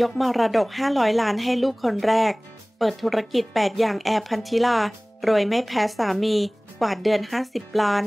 ยกมรดก 500 ล้านให้ลูกคนแรก เปิดธุรกิจ 8 อย่างแอร์ ภัณฑิลารวยไม่แพ้สามี กวาดเดือน 50 ล้าน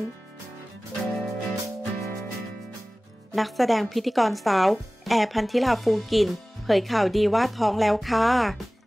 นักแสดงพิธีกรสาว แอร์ ภัณฑิลาฟูกลิ่น เผยข่าวดีว่าท้องแล้วค่ะ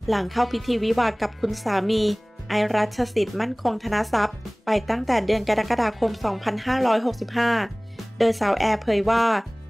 หลังเข้าพิธีวิวาห์กับคุณสามี ไอรัชสิทธิ์มั่นคงธนทรัพย์ ไปตั้งแต่เดือนกรกฎาคม 2565 โดยสาวแอร์เผยว่า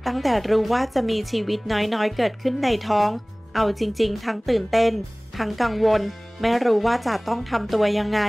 ตั้งแต่รู้ว่าจะมีชีวิตน้อยๆ เกิดขึ้นในท้อง เอาจริง ๆ ทั้งตื่นเต้น ทั้งกังวล ไม่รู้ว่าจะต้องทำตัวยังไง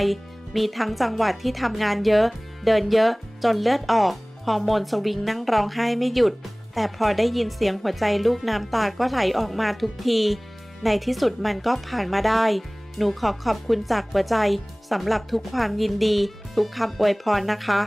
มีทั้งจังหวัดที่ทำงานเยอะ เดินเยอะจนเลือดออกฮอร์โมนสวิงนั่งร้องไห้ไม่หยุด แต่พอได้ยินเสียงหัวใจลูกน้ำตาก็ไหลออกมาทุกที ในที่สุดมันก็ผ่านมาได้ หนูขอขอบคุณจากหัวใจสำหรับทุกความยินดี ทุกคำอวยพรนะคะ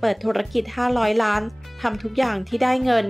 เปิดธุรกิจ 500 ล้านทำทุกอย่างที่ได้เงิน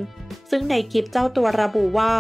ซึ่งในคลิปเจ้าตัวระบุว่า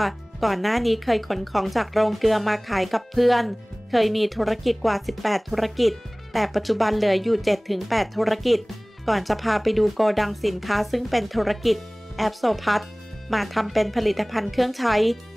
ก่อนหน้านี้เคยขนของจากโรงเกลือมาขายกับเพื่อน เคยมีธุรกิจกว่า 18 ธุรกิจ แต่ปัจจุบันเหลืออยู่ 7-8 ธุรกิจ ก่อนจะพาไปดูโกดังสินค้าซึ่งเป็นธุรกิจแอปโซพัท มาทำเป็นผลิตภัณฑ์เครื่องใช้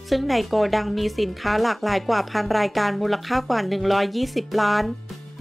ซึ่งในโกดังมีสินค้าหลากหลายกว่าพันรายการมูลค่ากว่า 120 ล้าน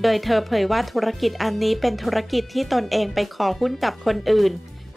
โดยเธอเผยว่าธุรกิจอันนี้เป็นธุรกิจที่ตนเองไปขอหุ้นกับคนอื่น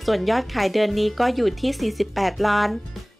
ส่วนยอดขายเดือนนี้ก็อยู่ที่ 48 ล้าน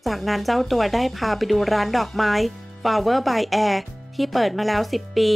จากนั้นเจ้าตัวได้พาไปดูร้านดอกไม้ Flower by Air ที่เปิดมาแล้ว 10 ปี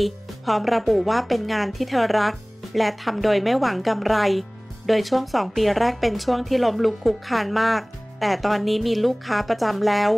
พร้อมระบุว่าเป็นงานที่เธอรัก และทำโดยไม่หวังกำไร โดยช่วง 2 ปีแรกเป็นช่วงที่ล้มลุกคุกคานมาก แต่ตอนนี้มีลูกค้าประจำแล้ว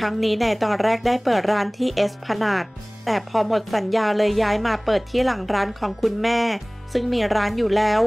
ทั้งนี้ในตอนแรกได้เปิดร้านที่เอสพนาด แต่พอหมดสัญญาเลยย้ายมาเปิดที่หลังร้านของคุณแม่ ซึ่งมีร้านอยู่แล้ว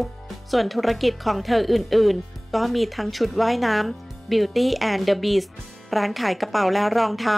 ส่วนธุรกิจของเธออื่นๆ ก็มีทั้งชุดว่ายน้ำ Beauty and the Beast ร้านขายกระเป๋าและรองเท้า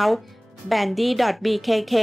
bandy.bkk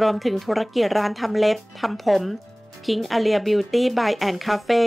รวมถึงธุรกิจร้านทำเล็บทำผม Pink Alia Beauty by and Cafe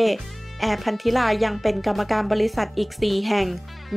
แอร์ ภัณฑิลายังเป็นกรรมการบริษัทอีก 4 แห่ง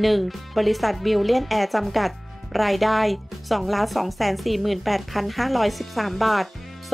1. บริษัท Billionaire จำกัด รายได้2,248,513 บาท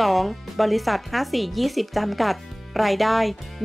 2. บริษัท 5420 จำกัด รายได้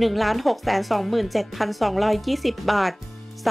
1,627,220 บาท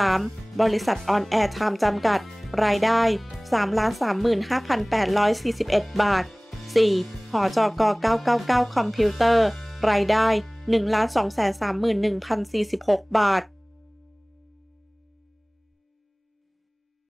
3. บริษัท On Air Time จำกัด รายได้ 335,841 บาท 4. หอจอก999 คอมพิวเตอร์ รายได้ 1,231,046 บาท